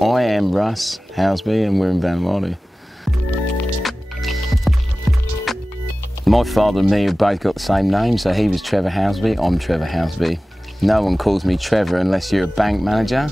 I am Russ Housby and we're in Vanuatu. My father and me have both got the same name, so he was Trevor Housby, I'm Trevor Housby. No one calls me Trevor unless you're a bank manager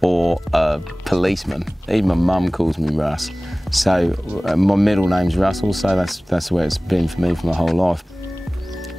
or a policeman. Even my mum calls me Russ. So uh, my middle name's Russell, so that's, that's way it's been for me for my whole life.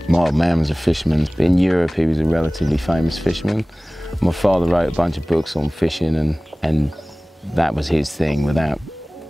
My old man was a fisherman. In Europe, he was a relatively famous fisherman. My father wrote a bunch of books on fishing, and, and that was his thing, without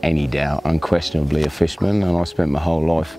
any doubt. Unquestionably a fisherman, and I spent my whole life,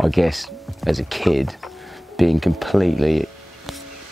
I guess, as a kid, being completely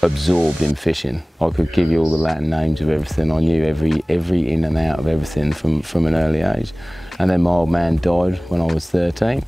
absorbed in fishing. I could give you all the Latin names of everything. I knew every every in and out of everything from, from an early age. And then my old man died when I was 13,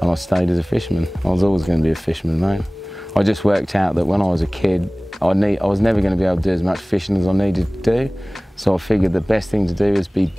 and I stayed as a fisherman. I was always going to be a fisherman, mate. I just worked out that when I was a kid, I, need, I was never going to be able to do as much fishing as I needed to do. So I figured the best thing to do is be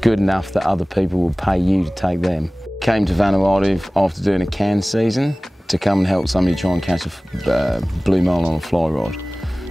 good enough that other people would pay you to take them. Came to Vanuatu after doing a Cairns season to come and help somebody try and catch a uh, blue marlin on a fly rod.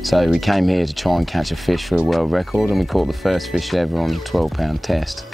So we came here to try and catch a fish for a world record and we caught the first fish ever on a 12 pound test.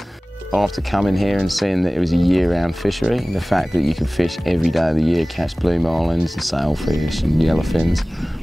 After coming here and seeing that it was a year-round fishery, the fact that you could fish every day of the year, catch blue marlins and sailfish and yellowfins,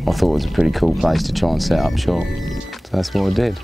I thought it was a pretty cool place to try and set up shop. So that's what I did.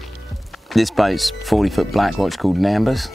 This boat's 40-foot black watch called Nambas.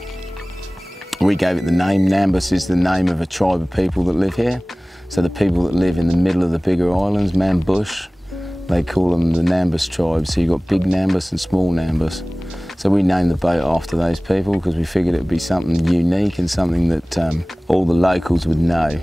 We gave it the name. Nambas is the name of a tribe of people that live here. So the people that live in the middle of the bigger islands, Mambush, they call them the Nambas tribe. So you've got big Nambas and small Nambas. So we named the boat after those people because we figured it would be something unique and something that um, all the locals would know.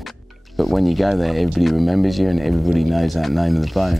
But when you go there, everybody remembers you and everybody knows that name of the boat.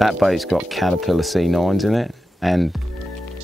That boat's got Caterpillar C9s in it and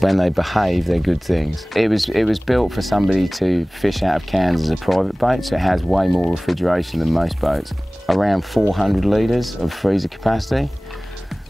when they behave, they're good things. It was, it was built for somebody to fish out of Cairns as a private boat, so it has way more refrigeration than most boats. Around 400 litres of freezer capacity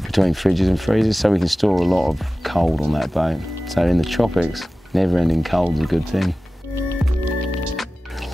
between fridges and freezers, so we can store a lot of cold on that boat. So in the tropics, never-ending cold is a good thing.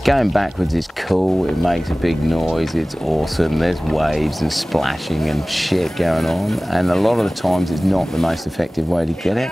Going backwards is cool, it makes a big noise, it's awesome, there's waves and splashing and shit going on, and a lot of the times it's not the most effective way to get it.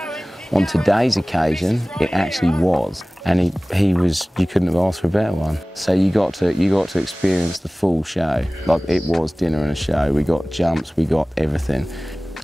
On today's occasion, it actually was, and he, he was, you couldn't have asked for a better one. So you got to, you got to experience the full show. Like it was dinner and a show. We got jumps, we got everything.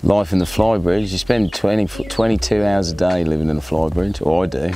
Life in the flybridge, you spend 20, 22 hours a day living in the flybridge, or I do.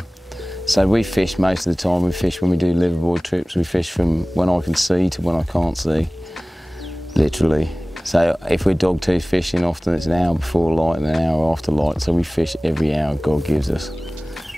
So we fish most of the time. We fish when we do liveaboard trips. We fish from when I can see to when I can't see, literally. So if we're dogtooth fishing, often it's an hour before light and an hour after light. So we fish every hour God gives us.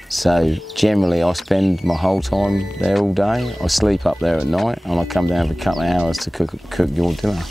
So generally I spend my whole time there all day. I sleep up there at night and I come down for a couple of hours to cook, cook your dinner.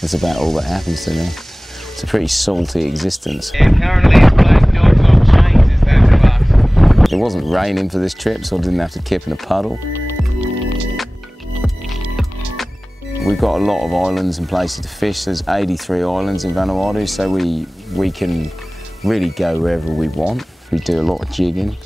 That's about all that happens to me. It's a pretty salty existence. Yeah, apparently it's playing dogs on chains, is that fucked? It wasn't raining for this trip so I didn't have to kip in a puddle. We've got a lot of islands and places to fish. There's 83 islands in Vanuatu, so we, we can really go wherever we want. We do a lot of jigging,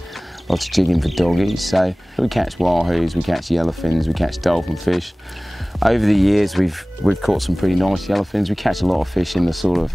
lots of jigging for doggies. So we catch wahoos, we catch yellowfins, we catch dolphin fish. Over the years, we've, we've caught some pretty nice yellowfins. We catch a lot of fish in the sort of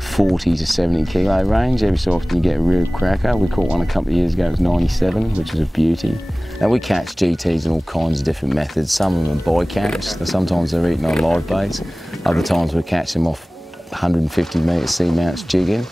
40 to 70 kilo range. Every so often you get a real cracker. We caught one a couple of years ago, it was 97, which was a beauty. And we catch GTs in all kinds of different methods. Some of them are bycatch, sometimes they're eating on live baits. Other times we catch them off 150 metre seamounts jigging.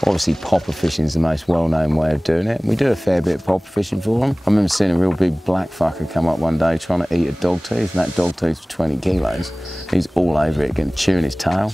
Obviously popper fishing is the most well-known way of doing it. We do a fair bit of popper fishing for them. I remember seeing a real big black fucker come up one day trying to eat a dog tooth, and that dog tooth was 20 kilos. He's all over it, getting chewing his tail,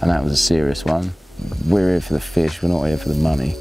and that was a serious one. We're here for the fish, we're not here for the money.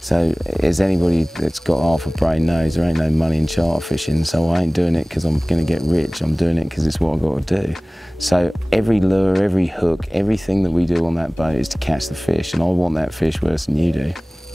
So as anybody that's got half a brain knows, there ain't no money in charter fishing, so I ain't doing it because I'm going to get rich. I'm doing it because it's what I've got to do. So every lure, every hook, everything that we do on that boat is to catch the fish, and I want that fish worse than you do.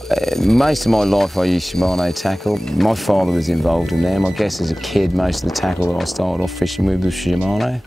Uh, most of my life I used Shimano tackle. My father was involved in them. I guess as a kid, most of the tackle that I started off fishing with was Shimano.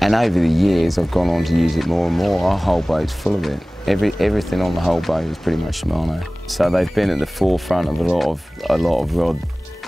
And over the years, I've gone on to use it more and more. Our whole boat's full of it. Every, everything on the whole boat is pretty much Shimano. So they've been at the forefront of a lot of, a lot of rod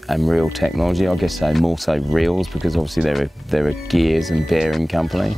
and reel technology. I guess they more so reels because obviously they're a, they're a gears and bearing company.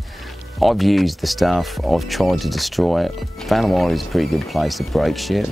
I've used the stuff, I've tried to destroy it. Vanuatu is a pretty good place to break shit.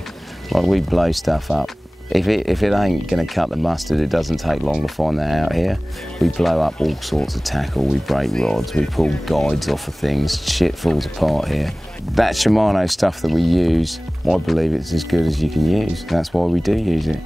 Like we blow stuff up. If it, if it ain't gonna cut the mustard, it doesn't take long to find that out here. We blow up all sorts of tackle, we break rods, we pull guides off of things, shit falls apart here. That Shimano stuff that we use, I believe it's as good as you can use. That's why we do use it.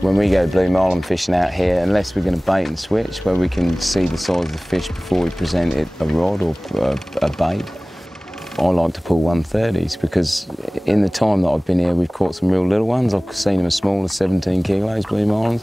When we go blue marlin fishing out here, unless we're going to bait and switch, where we can see the size of the fish before we present it a rod or a, a bait, I like to pull 130s because in the time that I've been here, we've caught some real little ones. I've seen them as small as 17 kilos, blue marlins.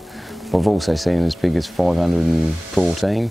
I've also seen them as big as 514.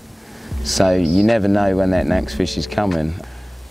So you never know when that next fish is coming.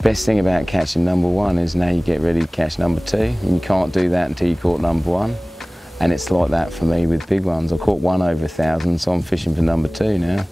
Best thing about catching number one is now you get ready to catch number two, and you can't do that until you caught number one. And it's like that for me with big ones. I caught one over a thousand, so I'm fishing for number two now.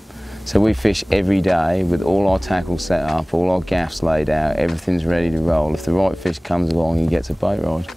So we fish every day with all our tackles set up, all our gaffs laid out, everything's ready to roll. If the right fish comes along, he gets a boat ride.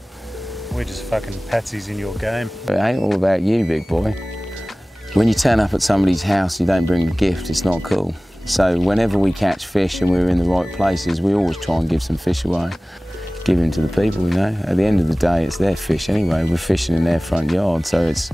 We're just fucking patsies in your game. It ain't all about you, big boy. When you turn up at somebody's house, you don't bring a gift, it's not cool. So whenever we catch fish and we're in the right places, we always try and give some fish away give them to the people, you know. At the end of the day, it's their fish anyway. We're fishing in their front yard, so it's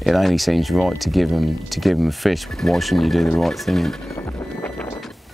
it only seems right to give them to give them a fish. Why shouldn't you do the right thing?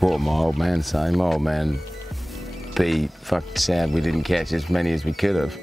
What my old man saying? My old man be fucking sad we didn't catch as many as we could have.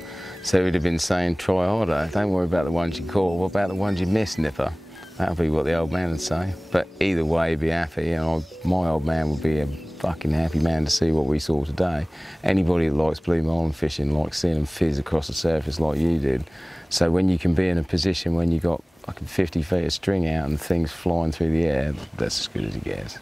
So he'd have been saying, try harder. Don't worry about the ones you caught. What about the ones you missed, Nipper? That'll be what the old man would say. But either way, he'd be happy. And my old man would be a fucking happy man to see what we saw today. Anybody that likes blue marlin fishing likes seeing them fizz across the surface like you did. So when you can be in a position when you've got fucking 50 feet of string out and things flying through the air, that's as good as it gets.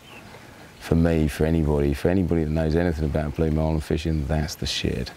For me, for anybody, for anybody that knows anything about blue marlin fishing, that's the shit.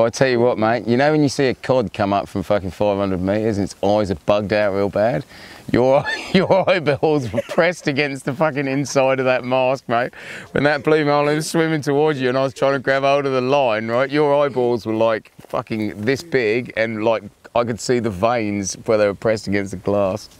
Well, I tell you what, mate, you know when you see a cod come up from fucking 500 metres and its eyes are bugged out real bad? Your, your eyeballs were pressed against the fucking inside of that mask, mate. When that blue marlin was swimming towards you and I was trying to grab hold of the line, right, your eyeballs were like fucking this big and like I could see the veins where they were pressed against the glass.